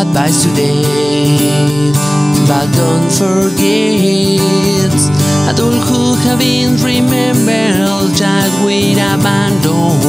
advice today. But don't forget, adults who have been remembered child with abandon.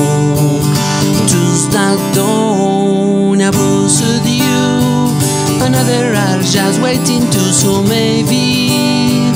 Just that don't abuse you. Another are just waiting to so maybe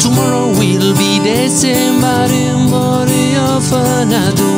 tomorrow will be the same body body of an adult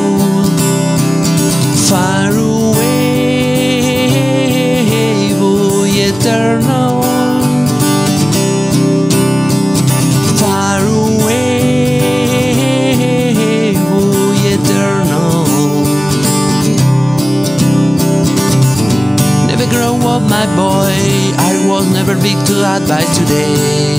to today.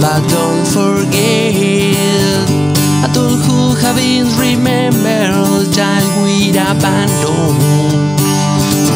But don't forget, adults who have been remembered, child with abandon.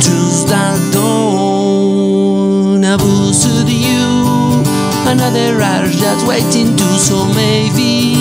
Choose that don't abuse you. Another are just waiting to, so maybe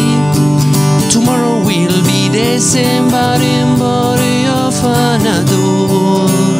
tomorrow will be the same, but in body of an adult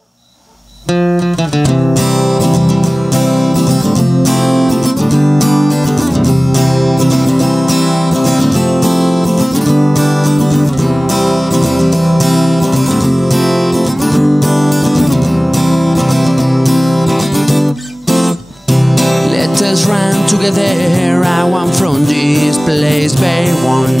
Let us run together. I want from this place, very one.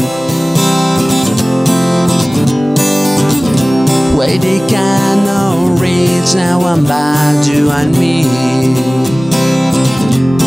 Where they cannot reach. Now I'm by you and me.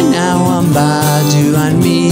Now I'm by you and me.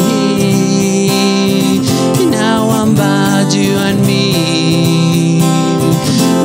Now I'm by you and me.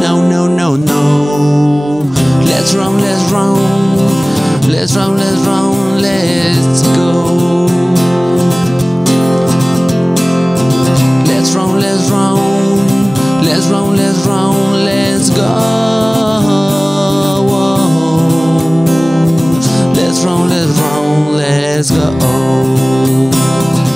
No, no, no, no. Let's run, let's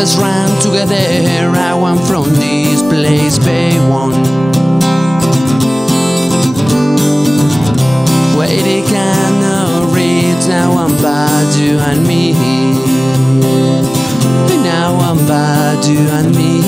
Let us run together. I want from this place, bay one. Where they cannot reach. Now I'm bad, you and me. Now I'm bad, you and me.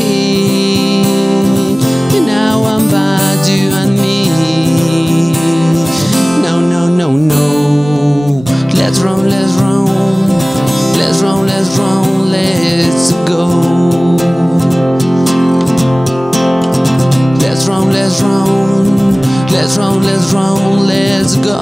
Run, let's go.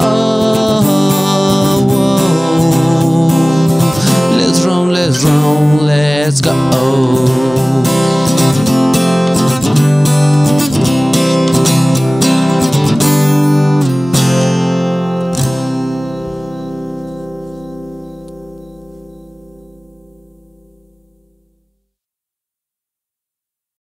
Let's run, let's run, let's go.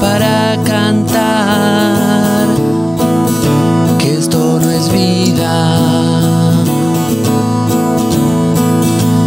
para cantar que esto no es vida.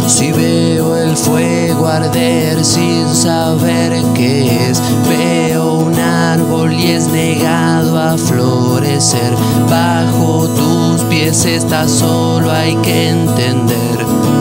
Si veo el fuego arder sin saber qué es, veo un árbol y es negado a florecer. Bajo tus pies está solo hay que entender.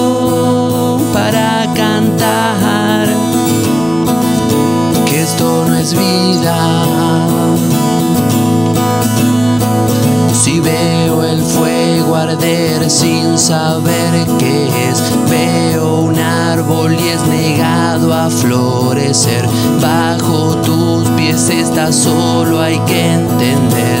sin saber qué es. Veo un árbol y es negado a florecer. Bajo tus pies está solo hay que entender.